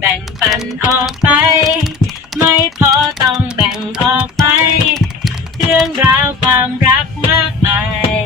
แบ่งปันออกไป ไม่พอต้องแบ่งออกไป เรื่องราวความรักมากมาย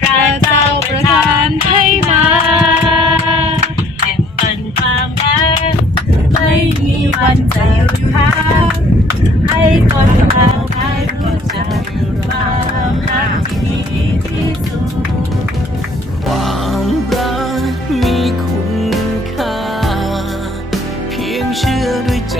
พระเจ้าประทานให้มา แบ่งปันความรักไม่มีวันจะหยุดพักให้คนเรา เชื่อด้วยใจ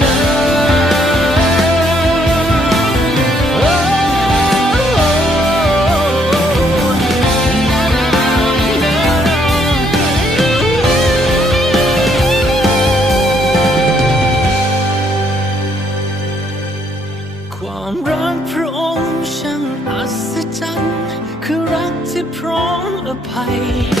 พระองค์ช่างอัศจรรย์ คือรักที่พร้อมอภัย